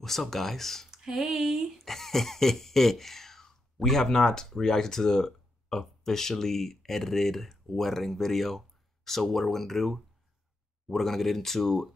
What's up, guys? Hey. we have not reacted to the officially edited wedding video. So what are we gonna do? We're gonna get into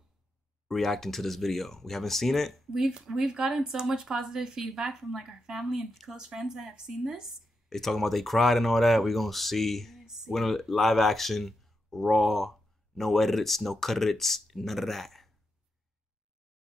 reacting to this video. We haven't seen it. We've we've gotten so much positive feedback from like our family and close friends that have seen this. They talking about they cried and all that. We're gonna see. We're gonna live action, raw, no edits, no cut edits, none of that.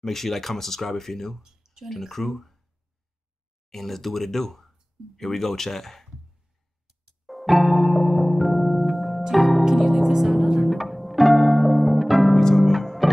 Make sure you like, comment, subscribe if you're new. Join Join the crew. And let's do what it do. Mm-hmm. Here we go, chat. Can you leave the sound on or no? What are you talking about?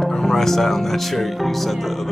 I remember I sat on that chair. You said the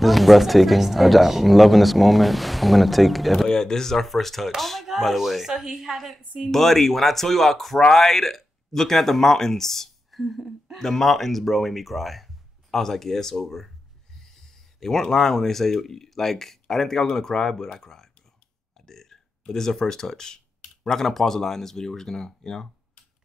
This is breathtaking. I, am loving this moment. I'm gonna take Oh yeah, this is our first touch. Oh my gosh. By the way, So he hadn't seen buddy, when I told you I cried looking at the mountains, the mountains, bro, made me cry. I was like, yeah, it's over. They weren't lying when they say like I didn't think I was gonna cry, but I cried, bro. I did. But this is our first touch. We're not gonna pause a lot in this video. We're just gonna, you know.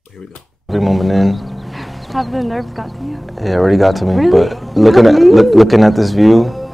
But here we go. Every moment in. Have the nerves got to you? Yeah, it already got to me. Really? But looking at look, looking at this view,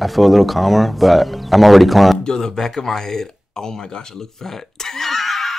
I feel a little calmer. But I'm already crying. Yo, the back of my head. Oh my gosh, I look fat.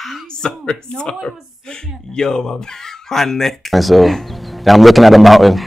No, you Sorry. No sorry. one was looking at that. Yo, my my neck. And so, and I'm looking at a mountain.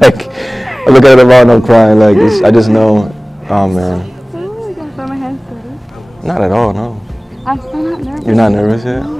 like I look at the mountain, I'm crying. Like it's, I just know. Oh man, Oh my gosh, are my hands sweaty? not at all. No, I'm still not nervous. you're not nervous yet. No.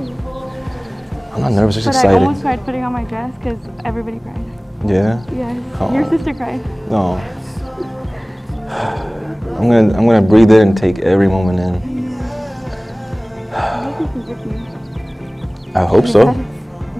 I'm not nervous. Just But I almost excited. cried putting on my dress because everybody cried. Yeah. Yes. Oh. Your sister cried. No. I'm gonna I'm gonna breathe in and take every moment in. I hope you can get me. I hope so.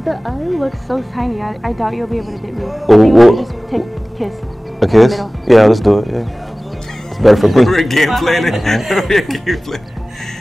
The eye looks so tiny. I, I doubt you'll be able to get me. Well, you well- want to just take a kiss? A kiss? Yeah, let's do it. Yeah. It's better for me. We're game planning. We're game planning.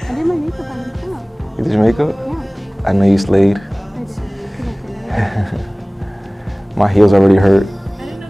I did my makeup on myself. You did your makeup? Yeah, I know you slayed. I did. 'Cause I My heels already hurt.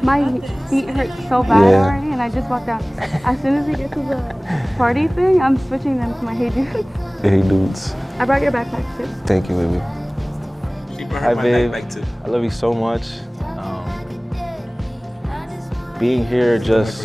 That. My feet hurt so bad Yeah. already, and I just walked out. As soon as we get to the party thing, I'm switching them to my Hey Dudes. Hey dudes. I brought your backpack too. Thank you, baby. She brought Hi, my babe. neck back too. I love you so much. Um, being here just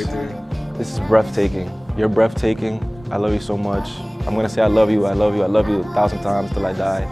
this is breathtaking. You're breathtaking. I love you so much. I'm gonna say I love you. I love you. I love you a thousand times till I die.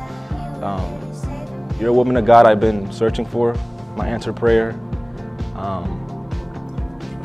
Um, you're a woman of God I've been searching for. My answered prayer. Um,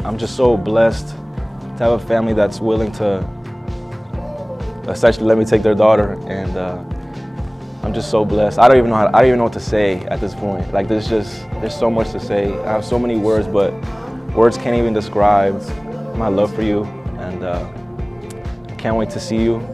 I'm just so blessed to have a family that's willing to essentially let me take their daughter, and uh, I'm just so blessed. I don't even know how. I don't even know what to say at this point. Like there's just there's so much to say. I have so many words, but words can't even describe my love for you, and uh, I can't wait to see you.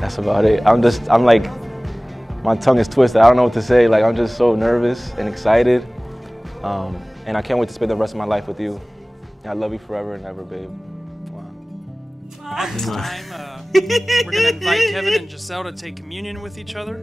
That's about it. I'm just I'm like my tongue is twisted. I don't know what to say. Like I'm just so nervous and excited, um, and I can't wait to spend the rest of my life with you. I love you forever and ever, babe. Wow. At this time, uh, we're going to invite Kevin and Giselle to take communion with each other.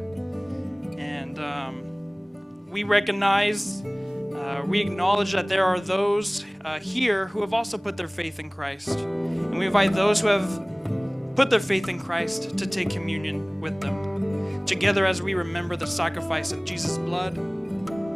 And um, we recognize, uh, we acknowledge that there are those uh, here who have also put their faith in Christ. And we invite those who have put their faith in Christ to take communion with them. Together as we remember the sacrifice of Jesus' blood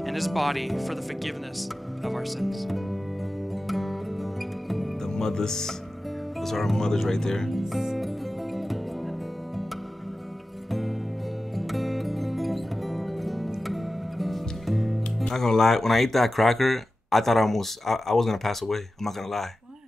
and his body for the forgiveness of our sins. The mothers. Those are our mothers right there. Not gonna lie, when I ate that cracker, I thought I almost I, I was gonna pass away. I'm not gonna lie. Why?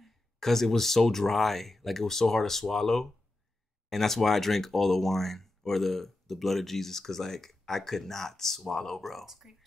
Cause it was so dry. Like it was so hard to swallow. And that's why I drank all the wine or the the blood of Jesus. Cause like I could not swallow, bro. It's grape juice.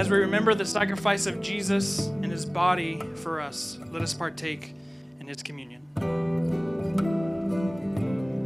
As we remember the sacrifice of Jesus and his body for us, let us partake in his communion.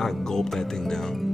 I gulped that thing down.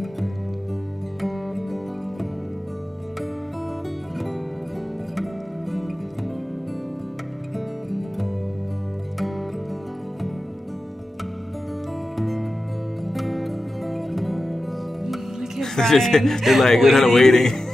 Look at Brian. They're like, we're not waiting.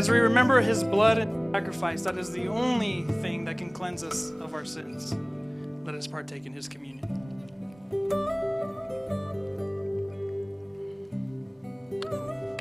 as we remember his blood and sacrifice, that is the only thing that can cleanse us of our sins. Let us partake in his communion.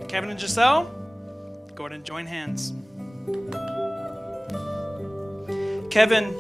Kevin and Giselle, go ahead and join hands. Kevin,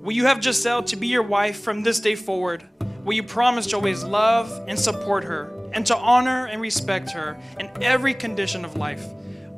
will you have Giselle to be your wife from this day forward? Will you promise to always love and support her and to honor and respect her in every condition of life?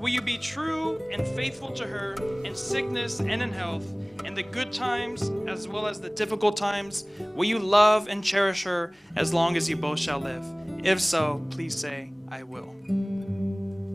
Will you be true and faithful to her in sickness and in health, in the good times as well as the difficult times? Will you love and cherish her as long as you both shall live? If so, please say, I will. And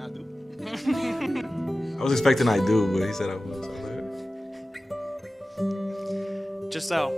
I do. I was expecting I do, but he said I was. Giselle,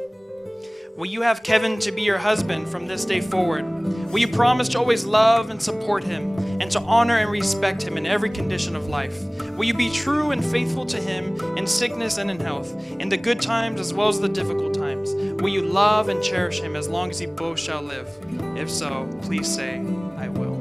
will you have Kevin to be your husband from this day forward? Will you promise to always love and support him to honor and respect him in every condition of life? Will you be true and faithful to him in sickness and in health, in the good times as well as the difficult times? Will you love and cherish him as long as you both shall live? If so, please say, I will.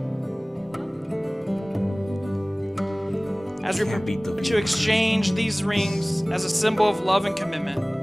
As we prepare to exchange these rings as a symbol of love and commitment,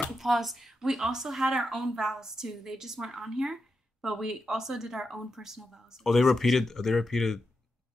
the Pause. We also had our own vows too. They just weren't on here, but we also did our own personal vows. Oh, they repeated. They repeated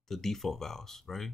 the default vows, right?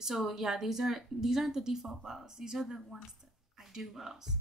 So yeah, these are these aren't the default vows. These are the ones that I do vows.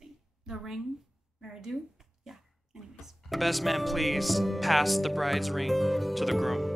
Thing. The ring where I do. Yeah. Anyways. best man please pass the bride's ring to the groom.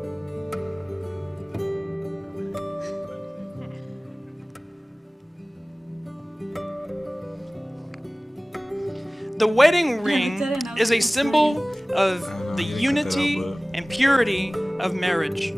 The wedding ring did it, and I was is a symbol of know, the you picked it unity up, and purity of marriage.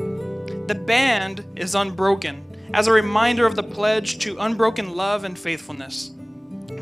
The band is unbroken as a reminder of the pledge to unbroken love and faithfulness.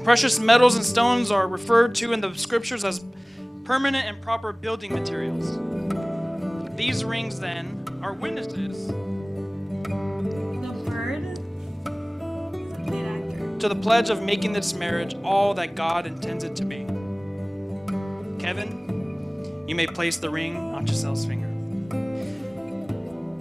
Precious metals and stones are referred to in the scriptures as permanent and proper building materials. These rings, then, are witnesses The bird. is a lead actor. to the pledge of making this marriage all that God intends it to be. Kevin, you may place the ring on Giselle's finger.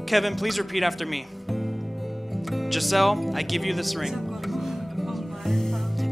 Kevin, please repeat after me. Giselle, I give you this ring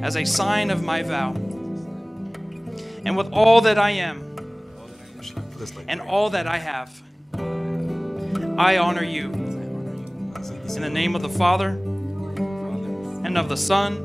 as a sign of my vow. And with all that I am and all that I have, I honor you. In the name of the Father, and of the Son,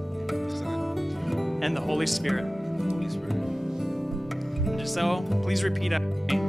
and the Holy Spirit. Giselle, please repeat after me.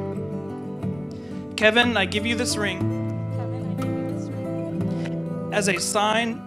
Kevin, I give you this ring Kevin, I give you this ring as a sign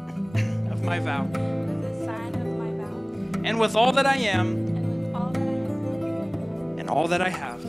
of my vow. as a sign of my vow. And with all that I am And with all that I am, and all that I have,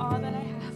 all that I have,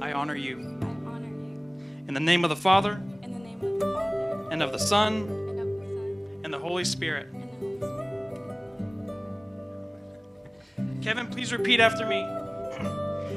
I honor you. I honor you. In the name of the Father, In the name of the Father, and of the Son, and of the Son, and the Holy Spirit. and the Holy Spirit. Kevin, please repeat after me.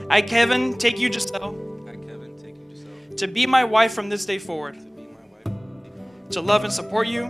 I, Kevin, take you, Giselle, I, Kevin, take you Giselle to be my wife from this day forward, to be my wife. to love and support you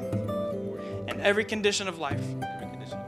in every condition of life. Every condition.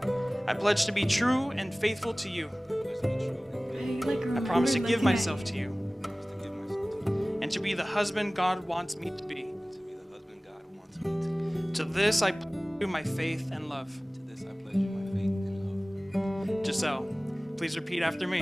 I pledge to be true and faithful to you. Pledge to be true. I, like, I remember promise to give myself to you Promise to give myself to you. and to be the husband God wants me to be. To be the husband God wants me to To this I pledge my faith and love. Giselle, please repeat after me.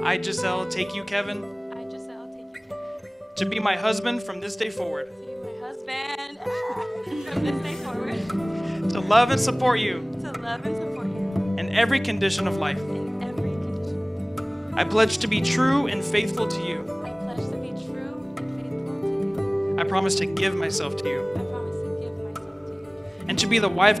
I, Giselle, take you, Kevin, I, Giselle, take you, Kevin, to be my husband from this day forward, to be my husband from this day forward, to love and support you to love and support you in every condition of life. in every condition. I pledge to be true and faithful to you. I pledge to be true and faithful to you. I promise to give myself to you I promise to give myself to you and to be the wife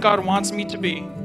God wants me to be. to be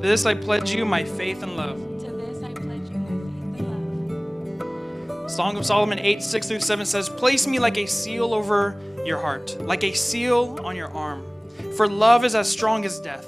this I pledge you my faith and love. To this I pledge you my faith and love. Song of Solomon 8, 6 through 7 says, Place me like a seal over your heart, like a seal on your arm. For love is as strong as death,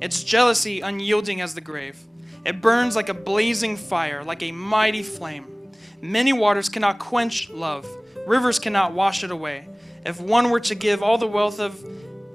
its jealousy unyielding as the grave. It burns like a blazing fire, like a mighty flame. Many waters cannot quench love, rivers cannot wash it away. If one were to give all the wealth of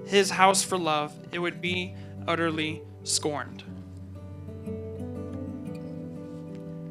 his house for love, it would be utterly scorned.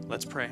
Let's pray.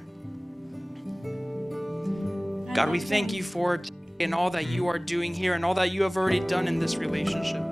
God, we thank you for and all that you are doing here and all that you have already done in this relationship.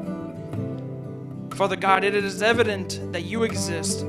Father God, it is evident that you exist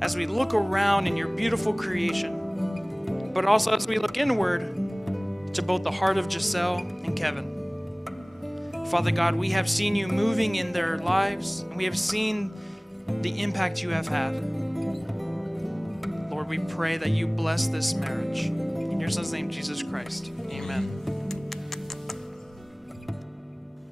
as we look around in your beautiful creation, but also as we look inward to both the heart of Giselle and Kevin. Father God, we have seen you moving in their lives, and we have seen the impact you have had. Lord, we pray that you bless this marriage. In your son's name, Jesus Christ. Amen.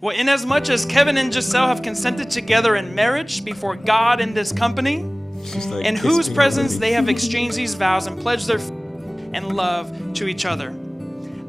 Well, inasmuch as Kevin and Giselle have consented together in marriage before God and this company, like, in whose presence already." they have exchanged these vows and pledged their faith and love to each other.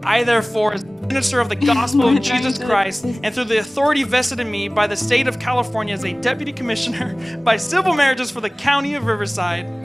I, therefore, as minister of the gospel of Jesus Christ, and through the authority vested in me by the state of California as a deputy commissioner by civil marriages for the county of Riverside,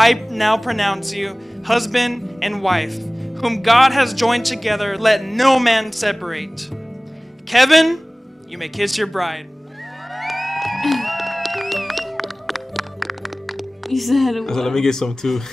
I now pronounce you husband and wife, whom God has joined together, let no man separate. Kevin, you may kiss your bride. You said I said, let me get some too.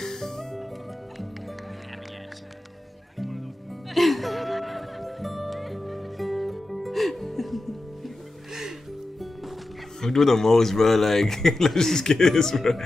We do the most, bro. Like, let's just get this, bro.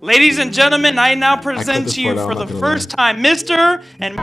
Ladies and gentlemen, I now present this to you for the not gonna first time Mr. and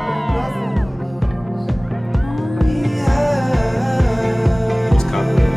It's copyrighted.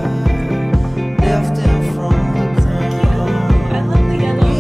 I love the yellow.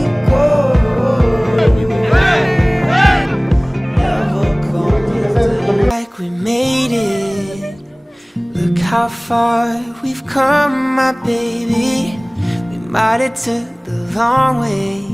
like we made it. Look how far we've come, my baby. We might have took the long way.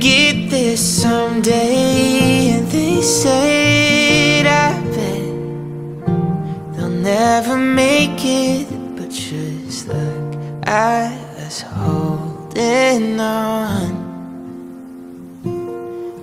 Get this someday, and they said, I bet they'll never make it. But just look at us holding on.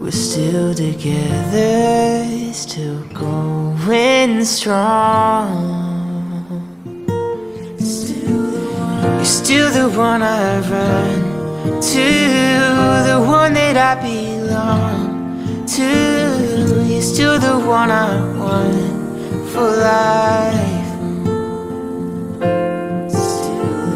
We're still together, still going strong. You're still the one I run to, to. You're still the one I want for life.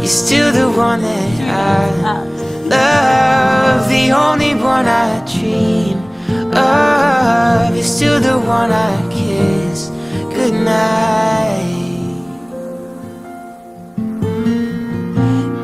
You're still the one that I love, the only one I dream of. You're still the one I kiss goodnight.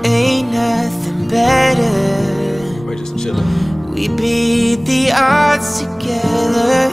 Ain't nothing better. We're just chilling. We beat the odds together.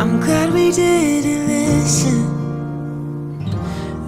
I'm glad we didn't listen.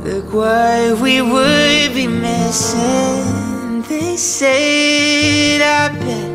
Look what we would be missing. They said, I bet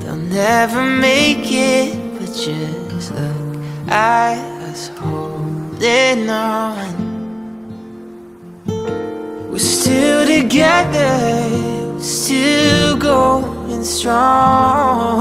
they'll never make it. But just look at us holding on. We're still together, we're still going strong.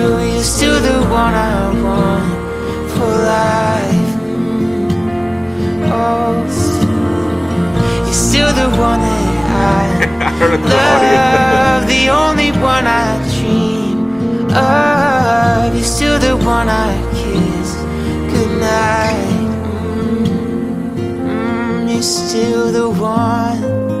Still the one.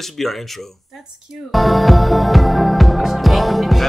This should be our intro? That's cute. That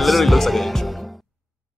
literally looks like an intro. I'm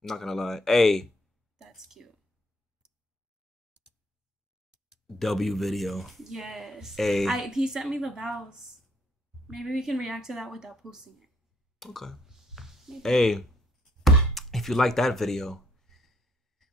not gonna lie. Hey, That's cute. W video. Yes. A. I, he sent me the vows. Maybe we can react to that without posting it. Okay. Maybe. Hey, if you like that video,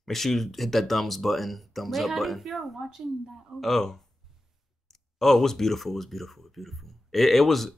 make sure you hit that thumbs button, thumbs Wait, up how do you button. feel watching that? Oh, Oh. Oh, it was beautiful. It was beautiful. It was beautiful. It, it was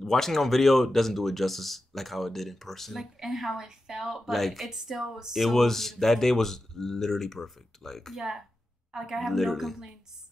watching on video doesn't do it justice like how it did in person. like and how it felt, but Like, it still was. it so was that day was literally perfect. Like Yeah, like I have Literally. no complaints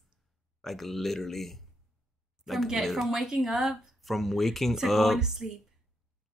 like literally. Like from get literally. from waking up from waking up to up going to sleep.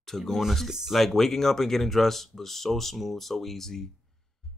to It going to sleep. just- Like waking up and getting dressed was so smooth, so easy.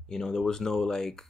You know, there was no like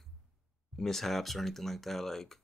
mishaps or anything like that. Like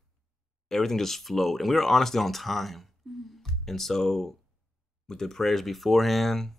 everything just flowed, and we were honestly on time. Mhm. And so with the prayers beforehand,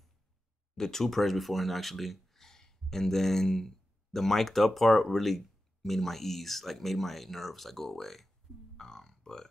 the two prayers beforehand actually, and then the mic'd up part really made my ease, like made my nerves like go away. Um, but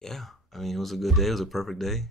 yeah, I mean it was a good day. It was a perfect day.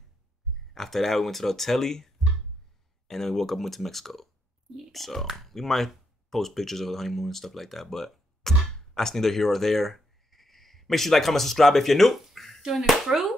After that, we went to the hotel, and then we woke up and went to Mexico. Yeah. So we might post pictures of the honeymoon and stuff like that, but that's neither here or there. Make sure you like, comment, subscribe if you're new. Join the crew.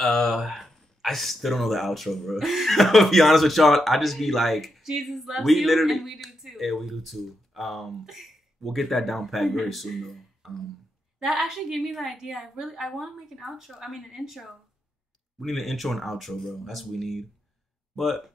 Uh, I still don't know the outro, bro. I'll be honest with y'all. I just be like, Jesus loves We you, literally- and we do too. yeah, we do too. Um, we'll get that down pat very soon though. Um, That actually gave me the idea. I really, I want to make an outro. I mean, an intro. we need an intro and outro, bro. That's what we need. But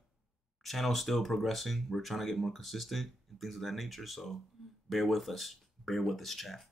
channel's still progressing. We're trying to get more consistent and things of that nature. So bear with us. Bear with us, chat.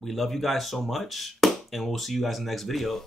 We love you guys so much, and we'll see you guys in the next video.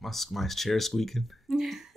My my chair squeaking.